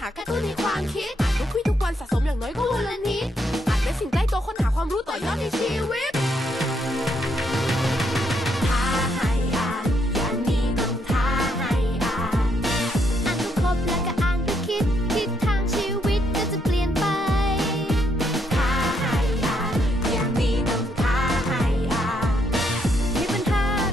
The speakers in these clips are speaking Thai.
หากระตุ้นในความคิดอ่านทุกคุยทุกวันสะสมอย่างน้อยก็วันละนิดอ่านเป็นสิ่งใกล้ตัวค้นหาความรู้ต่อยอดในชีวิต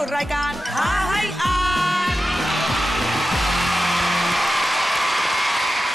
สู่รายการท้าให้อ่าน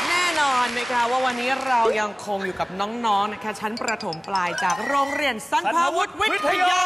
แน่นอนนะคะว่าวันนี้เรายังคงอยู่กับน้องๆนะคะชั้นประถมปลายจากโรงเรียนสันพาวุธวิทยา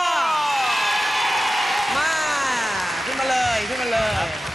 มา ขึ้นมาเลย ขึ้นมาเลย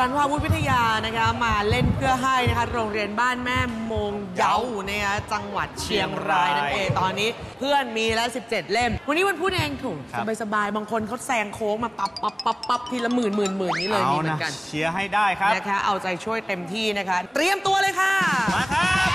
สันพาวุธวิทยานะคะมาเล่นเพื่อให้นะคะโรงเรียนบ้านแม่มงเยานะคะจังหวัดเชียงรายนั่นเองตอนนี้เพื่อนมีแล้ว 17 เล่ม วันนี้วันพูดเองถูกครับสบายๆบางคนเขาแซงโค้งมาปับปับปับปับทีละหมื่นหมื่นหมื่นนี้เลยเอามีเหมือนะนกันเชียร์ให้ได้ครับนะคะเอาใจช่วยเต็มที่นะคะ เตรียมตัวเลยค่ะมาครับ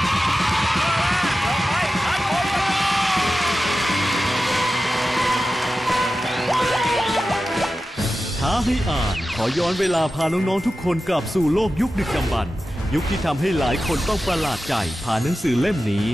ท้าให้อ่านข อย้อนเวลาพาน้องๆทุกคนกลับสู่โลกยุคดึกดำบรรพ์ยุคที่ทำให้หลายคนต้องประหลาดใจผ่านหนังสือเล่มนี้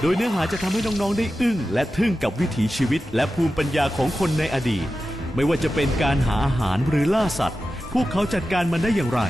โดยเนื้อหาจะทำให้น้องๆได้อึ้ง และทึ่งกับวิถีชีวิต และภูมิปัญญาของคนในอดีต ไม่ว่าจะเป็นการหาอาหารหรือล่าสัตว์ พวกเขาจัดการมันได้อย่างไร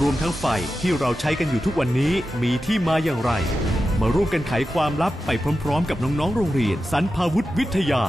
รวมทั้งไฟที่เราใช้กันอยู่ทุกวันนี้มีที่มาอย่างไร มาร่วมกันไขความลับไปพร้อม ๆ กับน้องๆโรงเรียนสันพาวุธวิทยา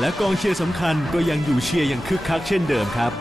และกองเชียร์สำคัญก็ยังอยู่เชียร์อย่างคึกคักเช่นเดิมครับ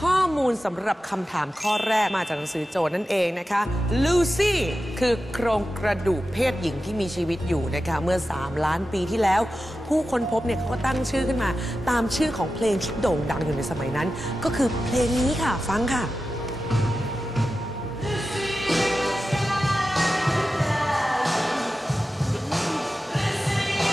ข้อมูลสำหรับคำถามข้อแรกมาจากหนังสือโจทย์นั่นเองนะคะลูซี่คือโครงกระดูกเพศหญิงที่มีชีวิตอยู่นะคะเมื่อ 3 ล้านปีที่แล้ว ผู้ค้นพบเนี่ยเขาก็ตั้งชื่อขึ้นมา ตามชื่อของเพลงที่โด่งดังอยู่ในสมัยนั้น ก็คือเพลงนี้ค่ะฟังค่ะ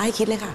ท้ายคิดเลยค่ะ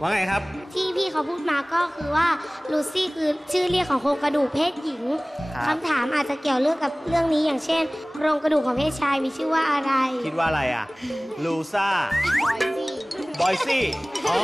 ว่าไงครับ ที่พี่เขาพูดมาก็คือว่าลูซี่คือชื่อเรียกของโครงกระดูกเพศหญิงครับคำถามอาจจะเกี่ยวเรื่องกับเรื่องนี้อย่างเช่น โครงกระดูกของเพศชายมีชื่อว่าอะไรคิดว่าอะไรอะ ลูซ่า บอยซี่ อ๋อ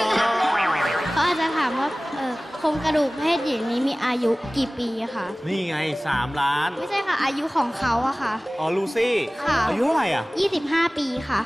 เขาอาจจะถามว่าเออโครงกระดูกเพศหญิงนี้มีอายุกี่ปีอะคะนี่ไง 3 ล้าน ไม่ใช่ค่ะ อายุของเขาอะค่ะ อ๋อ ลูซี่ ค่ะ อายุเท่าไหร่อะ 25 ปีค่ะ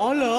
อ๋อเหรอ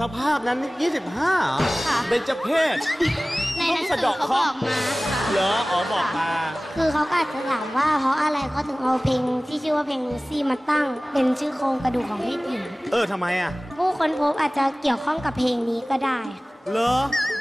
สภาพนั้น25เหรอค่ะ เบญจเพศ ในหนังสือเขาบอกมาค่ะ เหรออ๋อบอกมา คือเขาก็อาจจะถามว่า เพราะอะไรเขาถึงเอาเพลงที่ชื่อว่าเพลงลูซี่มาตั้ง เป็นชื่อโครงกระดูกของเพศหญิงเออทำไมอะ ผู้ค้นพบอาจจะเกี่ยวข้องกับเพลงนี้ก็ได้เหรอ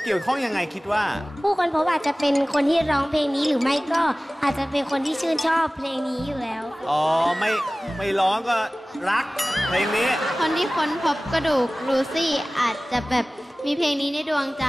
เกี่ยวข้องยังไงคิดว่า ผู้ค้นพบอาจจะเป็นคนที่ร้องเพลงนี้หรือไม่ก็อาจจะเป็นคนที่ชื่นชอบเพลงนี้อยู่แล้ว อ๋อ ไม่ไม่ร้องก็รัก เพลงนี้ คนที่ค้นพบกระดูกลูซี่อาจจะแบบมีเพลงนี้ในดวงใจ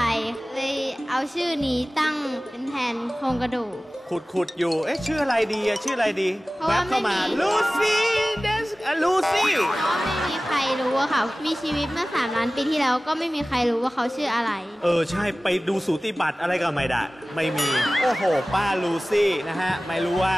เลยเอาชื่อนี้ตั้งเป็นแทนโครงกระดูก ขุดขุดอยู่ เอ๊ะ ชื่ออะไรดีอะชื่ออะไรดีเพราะแวว่าบเข้ามาไม่มี ลูซี่เดสลูซี่ เพราะไม่มีใครรู้อะค่ะ มีชีวิตเมื่อสามล้านปีที่แล้วก็ไม่มีใครรู้ว่าเขาชื่ออะไร เออ ใช่ไปดูสูติบัตรอะไรก็ไม่ได้ ไม่มี โอ้โห ป้าลูซี่นะฮะ ไม่รู้ว่า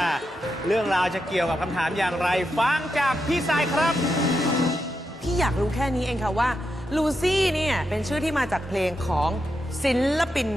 เรื่องราวจะเกี่ยวกับคำถามอย่างไร ฟังจากพี่สายครับพี่ อยากรู้แค่นี้เองค่ะว่าลูซี่เนี่ยเป็นชื่อที่มาจากเพลงของศิลปิน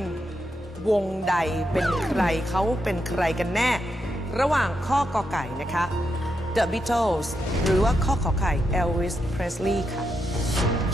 วงใดเป็นใครเขาเป็นใครกันแน่ ระหว่างข้อกอไก่นะคะ The Beatles หรือว่าข้อขอไข่ Elvis Presley ค่ะ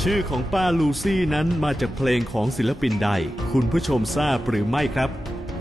ชื่อของป้าลูซี่นั้นมาจากเพลงของศิลปินใด คุณผู้ชมทราบหรือไม่ครับ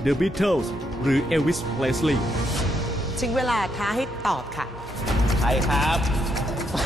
The Beatles หรือ Elvis Presley ถึงเวลาท้าให้ตอบค่ะใช่ครับ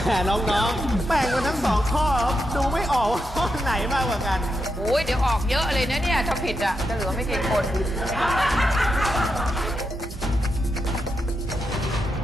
แหมน้องๆแบ่งกันทั้งสองข้อครับดูไม่ออกว่าข้อไหนมากกว่ากัน โอ้ยเดี๋ยวออกเยอะเลยนะเนี่ยถ้าผิดอะจะเหลือไม่กี่คน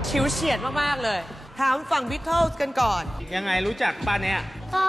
ชิวเฉียดมาก ๆ เลย ถามฝั่ง Beatles กันก่อน ยังไงรู้จักป้าเนี่ย ก็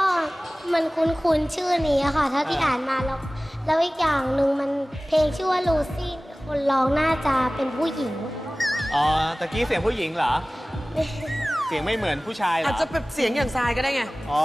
มันคุ้นๆชื่อนี้อะค่ะ ถ้าที่อ่านมาแล้ว แล้วอีกอย่างหนึ่งมันเพลงชื่อว่าลูซี่คนร้องน่าจะเป็นผู้หญิง อ๋อตะกี้เสียงผู้หญิงเหรอเสียงไม่เหมือนผู้ชายเหรออาจจะเป็นเสียงอย่างทรายก็ได้ไง อ๋อ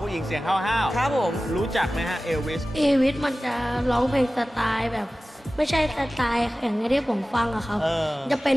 ผู้หญิงเสียงห้าวๆครับผมรู้จักไหมฮะเอลวิส เอวิสมันจะร้องเพลงสไตล์แบบ ไม่ใช่สไตล์อย่างที่ผมฟังอะครับ เออ จะเป็น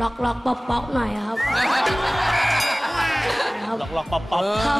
ล็อกล็อกป๊อปป๊อปหน่อยอะครับ ครับหลอกหลอกๆป๊อปป๊อปเออครับ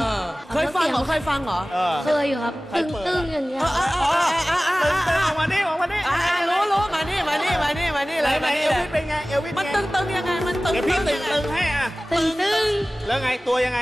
เคยฟังเหรอเคยฟังเหรอเออ เคยอยู่ครับ ใครตึงเปิด ตึงอะอย่างเงี้ยเออเออเออเออเออเออตึงตึงออกมานี่ออกมานี่อ่าอ่ารู้รู้มานี่มานี่มานี่มานี่ไหนเลยไหนมาเอนี่ลเลวิยสเป็นไงเอลวิสมันไงตึงตึงยังไงมันตึงเดี๋ยวพี่ตึงยังไงตึงให้อะตึงตึงแล้วไงตัวยังไง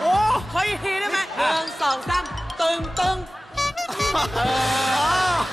โอ้ขออีกทีได้ไหมหนึ่งสองสามตึงตึง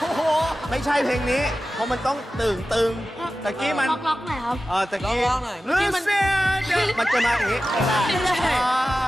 โอ้โหไม่ใช่เพลงนี้เพราะมันต้องตึงตึง ตะกี้มันล็อกล็อกหน่อยครับ เออตะกี้ลองๆหน่อยลูเซียมันจะมาอย่างนี้ไม่ได้ไม่ได้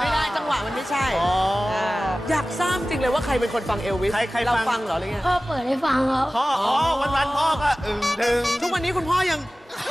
ไม่ได้จังหวะมันไม่ใช่อ๋ออาอยากทราบจริงเลยว่าใครเป็นคนฟังเอลวิสใครใครเราฟังฟังเหรออะไรเงี้ยพ่อเปิดให้ฟังครับ พ่ออ๋อวันวันๆพ่อก็อึงดึงทุกวันนี้คุณพ่อยัง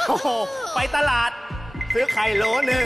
โอ้โหไปตลาด ซื้อไข่โหลหนึ่ง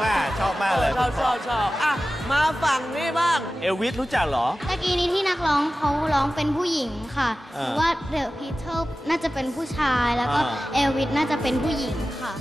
แม่ชอบมากเลยเราชอบชอบอะมาฝั่งนี้บ้าง เอลวิสรู้จักเหรอ ตะกี้นี้ที่นักร้องเขาร้องเป็นผู้หญิงค่ะอ่าหรือว่าเดอะพีเทิลน่าจะเป็นผู้ชายแล้วก็อ่าเอลวิสน่าจะเป็นผู้หญิงค่ะ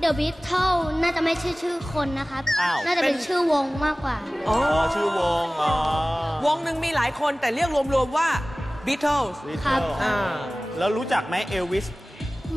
เดอะบิทเทิลน่าจะไม่ชื่อชื่อคนนะครับอ้าวน่าจะเป็นชื่อวงมากกว่าอ๋ออ๋อ ชื่อวง อ๋อ วงหนึ่งมีหลายคนแต่เรียกรวมๆว่า Beatles ครับอ่าแล้วรู้จักไหมเอลวิส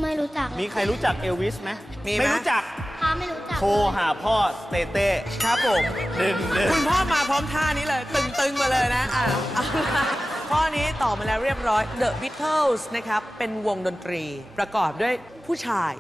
ไม่รู้จักมีใครรู้จักเอลวิสไหมมีไหม ไม่รู้จักถ้าไม่รู้จักโทรหาพ่อเต้เต้ครับผมดึงดึงคุณพ่อมาพร้อมท่านี้เลย ตึง ๆ มาเลยนะอะเอาล่ะข้อนี้ตอบมาแล้วเรียบร้อย The Beatles นะครับ เป็นวงดนตรีประกอบด้วยผู้ชาย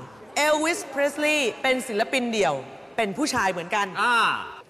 Elvis Presley เป็นศิลปินเดี่ยว เป็นผู้ชายเหมือนกัน อ่า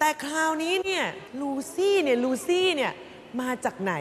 แต่คราวนี้เนี่ยลูซี่เนี่ยลูซี่เนี่ย มาจากไหน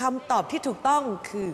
คำตอบที่ถูกต้องคือ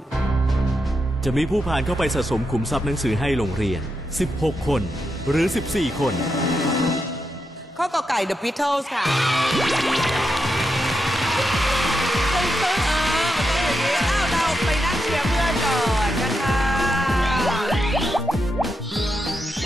จะมีผู้ผ่านเข้าไปสะสมขุมทรัพย์หนังสือให้โรงเรียน 16 คน หรือ 14 คน ข้อกอไก่ The Beatles ค่ะตึงตึงเออมันต้องอย่างนี้อ้าวเราไปนั่งเชียร์เพื่อนก่อนนะคะ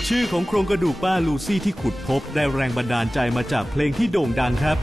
ชื่อของโครงกระดูกป้าลูซี่ที่ขุดพบได้แรงบันดาลใจมาจากเพลงที่โด่งดังครับ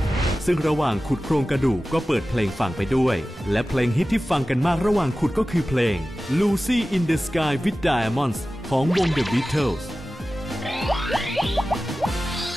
ซึ่งระหว่างขุดโครงกระดูกก็เปิดเพลงฟังไปด้วย และเพลงฮิตที่ฟังกันมากระหว่างขุดก็คือเพลง Lucy in the Sky with Diamonds ของวง The Beatles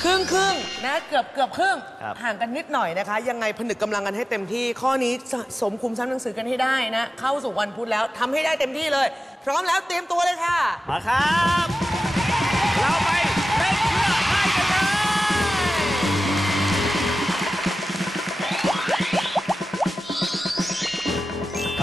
ครึ่งครึ่งๆนะเกือบเกือบครึ่ง ครับ ห่างกันนิดหน่อยนะคะ ยังไงผนึกกำลังกันให้เต็มที่ ข้อนี้สะสมคุมซ้ำหนังสือกันให้ได้นะ เข้าสู่วันพุธแล้วทำให้ได้เต็มที่เลย พร้อมแล้วเตรียมตัวเลยค่ะ มาครับ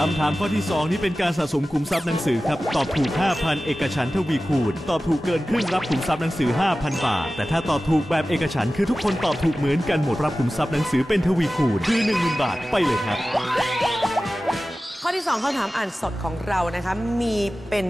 คำถามข้อที่ 2 นี้เป็นการสะสมขุมทรัพย์หนังสือครับ ตอบถูก 5,000 เอกฉันท์ทวีคูณ ตอบถูกเกินครึ่งรับขุมทรัพย์หนังสือ 5,000 บาท แต่ถ้าตอบถูกแบบเอกฉันท์คือทุกคนตอบถูกเหมือนกันหมดรับขุมทรัพย์หนังสือเป็นทวีคูณคือ10,000 บาทไปเลยครับ ข้อที่2เขาถามอ่านสดของเรานะคะมีเป็น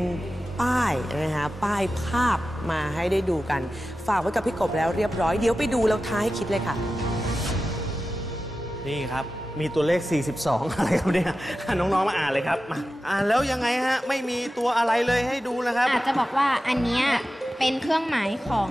ป้ายนะคะป้ายภาพมาให้ได้ดูกัน ฝากไว้กับพี่กบแล้วเรียบร้อยเดี๋ยวไปดูแล้วท้ายให้คิดเลยค่ะ นี่ครับ มีตัวเลข 42 อะไรครับเนี่ย น้องๆ มาอ่านเลยครับมาอ่านแล้วยังไงฮะ ไม่มีตัวอะไรเลยให้ดูนะครับ อาจจะบอกว่าอันเนี้ยเป็นเครื่องหมายของ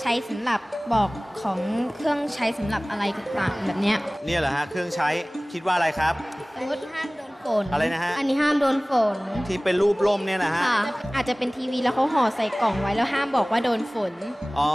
ใช้สำหรับบอกของเครื่องใช้สำหรับอะไรต่างๆแบบเนี้ยเนี่ยเหรอฮะ เครื่องใช้คิดว่าอะไรครับ สมมติห้ามโดน ฝนอะไรนะฮะ อันนี้ห้ามโดนฝนที่เป็นรูปร่มเนี่ยนะฮะ ค่ะ อาจจะเป็นทีวีแล้วเขาห่อใส่กล่องไว้แล้วห้ามบอกว่าโดนฝนอ๋อ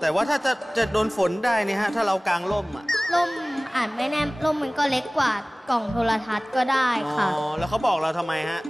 แต่ว่าถ้าจะจะโดนฝนได้เนี่ยฮะ ถ้าเรากางร่มอะร่มอ่านไม่แน่ร่มมันก็เล็กกว่ากล่องโทรทัศน์ก็ได้อ๋อค่ะแล้วเขาบอกเราทำไมฮะ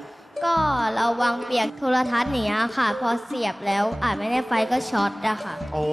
ก็เราวางเปียกโทรทัศน์อย่างเนี้ยค่ะ พอเสียบแล้วอ่านไม่ได้ไฟก็ช็อตอะค่ะ โอ้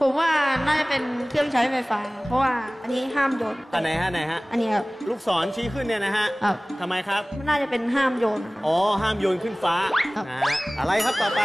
ผมว่าน่าจะเป็นเครื่องใช้ไฟฟ้า เพราะว่าอันนี้ห้ามโยนอันไหนฮะไหนฮะ อันนี้ครับ ลูกศรชี้ขึ้นเนี่ยนะฮะครับ ทำไมครับ มันน่าจะเป็นห้ามโยน อ๋อ ห้ามโยนขึ้นฟ้าครับ นะฮะอะไรครับต่อไป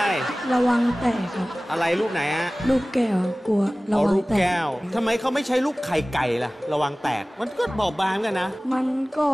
ระวังแตกครับ อะไรรูปไหนฮะลูกแก้วกลัวระเอาวังรูปแตกแก้วทำไมเขาไม่ใช้รูปไข่ไก่ล่ะ ระวังแตก มันก็บอบบางกันนะ มันก็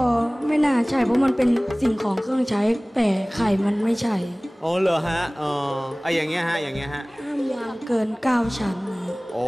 ไม่น่าใช่เพราะมันเป็นสิ่งของเครื่องใช้แต่ไข่มันไม่ใช่อ๋อเหรอฮะเออไอะอย่างเงี้ยฮะอย่างเงี้ยฮะห้ามวางเกิน 9 ชั้นนะโอ้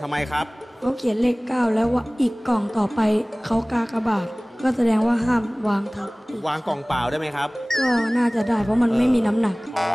ทำไมครับ เขาเขียนเลข 9 แล้วว่าอีกกล่องต่อไปเขากากบาทก็แสดงว่าห้ามวางทับอีกวางกล่องเปล่าได้ไหมครับ ก็น่าจะได้เพราะมันไม่มีน้ำหนัก อ๋อ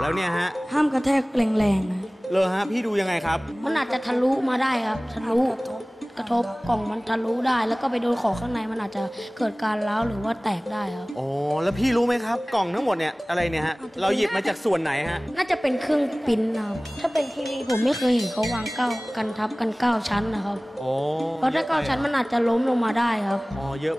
แล้วเนี่ยฮะห้ามกระแทกแรงๆนะ เลอฮะพี่ดูยังไงครับ มันอาจจะทะลุมาได้ครับทะลุ กระทบ กล่องมันทะลุได้ แล้วก็ไปโดนของข้างในมันอาจจะเกิดการร้าวหรือว่าแตกได้ครับ โอ้แล้วพี่รู้ไหมครับ กล่องทั้งหมดเนี่ยอะไรเนี่ยฮะเราหยิบมาจากส่วนไหนฮะน่าจะเป็นเครื่องปริ้นนะครับถ้าเป็นทีวีผมไม่เคยเห็นเขาวางเก้ากันทับกันเก้าชั้นนะครับ โอ้เพราะถ้าเก้าชั้นมันอาจจะล้มลงมาได้ครับ อ๋อเยอะ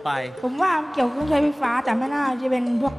ไปผมว่าเกี่ยวกับเครื่องใช้ไฟฟ้าแต่ไม่น่าจะเป็นพวก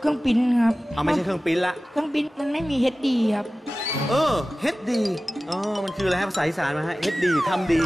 เครื่องปริ้นครับเอาไม่ใช่เครื่องปริ้นละ เครื่องปริ้นมันไม่มี HD ครับ เออ HD อ๋อ มันคืออะไรฮะภาษาอีสานมาฮะ HD ทำดี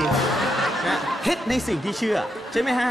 นะเฮ็ดในสิ่งที่เชื่อ ใช่ไหมฮะ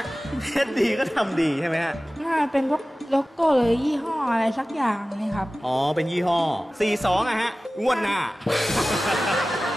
HD ก็ทำดีใช่ไหมฮะ น่าจะเป็นพวกโลโก้หรือยี่ห้ออะไรสักอย่างนี่ครับ อ๋อ เป็นยี่ห้อ 42อะฮะงวดหน้า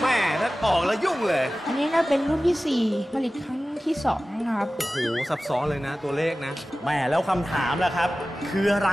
แม่ถ้าออกแล้วยุ่งเลย อันนี้น่าเป็นรุ่นที่ 4 ผลิตครั้งที่ 2 นะครับ โอ้โห ซับซ้อนเลยนะ ตัวเลขนะแหม่แล้วคำถามล่ะครับ คืออะไร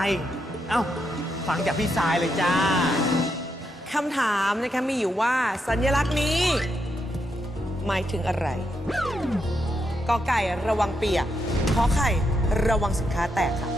เอ้า ฟังจากพี่สายเลยจ้า คำถามนะคะมีอยู่ว่าสัญลักษณ์นี้ หมายถึงอะไรกอไก่ระวังเปียกขอไข่ระวังสินค้าแตกค่ะ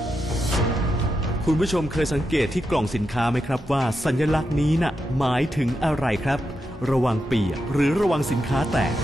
คุณผู้ชมเคยสังเกตที่กล่องสินค้าไหมครับว่า สัญลักษณ์นี้น่ะหมายถึงอะไรครับ ระวังเปียกหรือระวังสินค้าแตก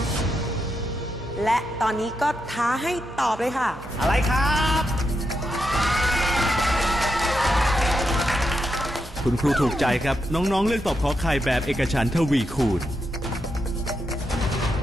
และตอนนี้ก็ท้าให้ตอบเลยค่ะ อะไรครับ คุณครูถูกใจครับ น้องๆ เลือกตอบขอไข่แบบเอกฉันท์ทวีคูณ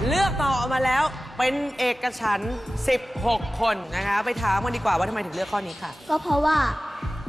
เลือกต่อออกมาแล้วเป็นเอกฉันท์16 คนนะคะ ไปถามกันดีกว่าว่าทำไมถึงเลือกข้อนี้ค่ะ ก็เพราะว่า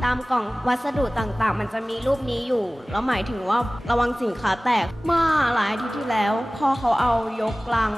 ตามกล่องวัสดุต่างๆ มันจะมีรูปนี้อยู่ แล้วหมายถึงว่าระวังสินค้าแตกเมื่อหลายอาทิตย์ที่แล้วพ่อเขาเอายกลัง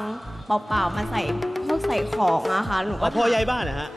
เปล่าๆมาใส่พวกใส่ของอะค่ะหนูอ๋ก็อพ่อย้ายบ้านนะฮะ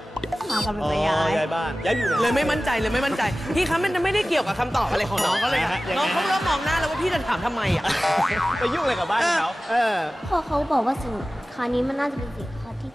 หากำลังอ๋อจะย้ายย้ายบ้านย้ายอยู่ไหน เลยไม่มั่นใจเลยไม่มั่นใจ พี่คะมันไม่ได้เกี่ยวกับคำตอบอะไรของน้องเขาเลยอะยังไงฮะ น้องเขาเริ่มมองหน้าแล้วว่าพี่จะถามทำไมอะ ไปยุ่งอะไรกับบ้านเขาเออ พ่อเขาบอกว่าสินค้านี้มันน่าจะเป็นสินค้าที่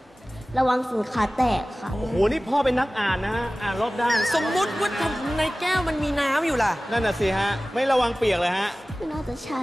ระวังสินค้าแตกค่ะ โอ้โห นี่พ่อเป็นนักอ่านนะฮะ อ่านรอบด้าน สมมุติว่าทำในแก้วมันมีน้ำอยู่ล่ะ นั่นน่ะสิฮะ ไม่ระวังเปียกเลยฮะ ไม่น่าจะใช่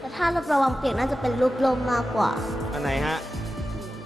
แต่ถ้าระวังเปียกน่าจะเป็นรูปลมมากกว่า อันไหนฮะ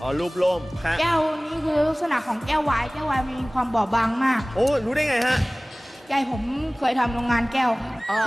อ๋อรูปล่มฮะแก้วนี้คือลักษณะของแก้ววายแก้ววายมีความบอบบางมากโอ้รู้ได้ไงฮะยายผมเคยทำโรงงานแก้วครับอ๋อ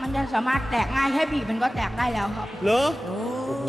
มันจะสามารถแตกง่ายแค่บีบมันก็แตกได้แล้วครับ เหรอโอ้โห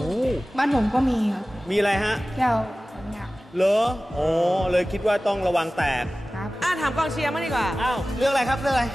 บ้านผมก็มีครับมีอะไรฮะแก้วแบบเนี้ยเหรอโอ้เลยคิดว่าต้องระวังแตกครับ อะถามกองเชียร์มางดีกว่า อ้าวเรื่องอะไรครับเรื่องอะไร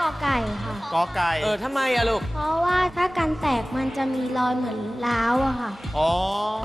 กอไก่ค่ะ กอไก่ เออทำไมอะลูก เพราะว่าถ้าการแตกมันจะมีรอยเหมือนร้าวอะค่ะ อ๋อ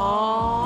อ๋อ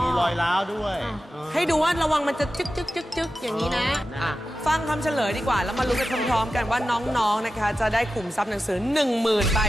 มีรอยร้าวด้วยอะอ๋อให้ดูว่าระวังมันจะจึ๊กจึ๊กจึ๊กจึ๊กอย่างนี้นะอ๋ออ่อะฟังคำเฉลยดีกว่า แล้วมาลุ้นไปพร้อมๆกันว่าน้องๆนะคะ จะได้ขุมทรัพย์หนังสือ 1 0,000 ไป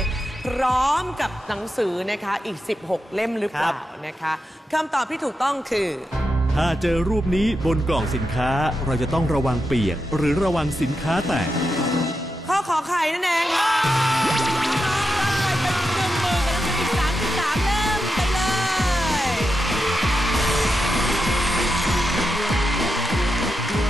พร้อมกับหนังสือนะคะอีก 16 เล่มหรือเปล่านะคะคำตอบที่ถูกต้องคือ ถ้าเจอรูปนี้บนกล่องสินค้าเราจะต้องระวังเปียก หรือระวังสินค้าแตก ขอไข่นั่นเองค่ะ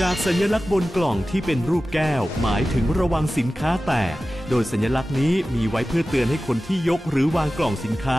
จากสัญลักษณ์บนกล่องที่เป็นรูปแก้ว หมายถึงระวังสินค้าแตก โดยสัญลักษณ์นี้มีไว้เพื่อเตือนให้คนที่ยกหรือวางกล่องสินค้า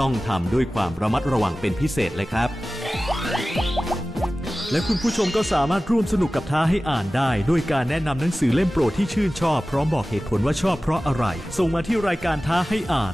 ต้องทำด้วยความระมัดระวังเป็นพิเศษเลยครับ และคุณผู้ชมก็สามารถร่วมสนุกกับท้าให้อ่านได้ ด้วยการแนะนำหนังสือเล่มโปรดที่ชื่นชอบ พร้อมบอกเหตุผลว่าชอบเพราะอะไร ส่งมาที่รายการท้าให้อ่าน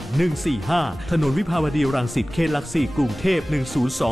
145 ถนนวิภาวดีรังสิตเขตหลักสี่กรุงเทพ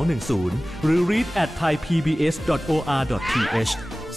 10210 หรือ read at thaipbs.or.th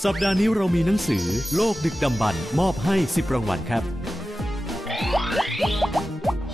สัปดาห์นี้เรามีหนังสือ โลกดึกดำบรรพ์มอบให้ 10 รางวัลครับ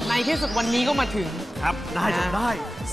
ในที่สุดวันนี้ก็มาถึงครับ ได้จนได้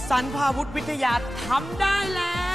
สันพาวุธวิทยาทำได้แล้ว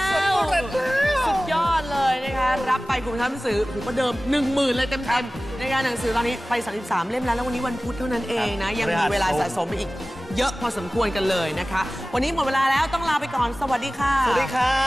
สุดยอดเลยนะคะรับไปคุณทำหนังสือหูประเดิม 1 0,000 เลยเต็มๆในการหนังสือตอนนี้ไป 33 เล่มแล้ว แล้ววันนี้วันพุธเท่านั้นเองนะ ยังมีเวลาสะสมไปอีกเยอะพอสมควรกันเลยนะคะ วันนี้หมดเวลาแล้วต้องลาไปก่อนสวัสดีค่ะ สวัสดีครั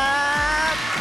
บ